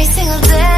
every single day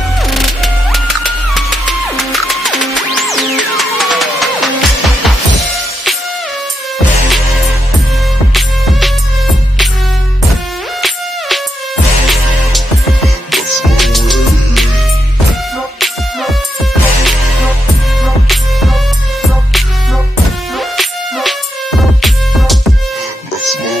Smooth.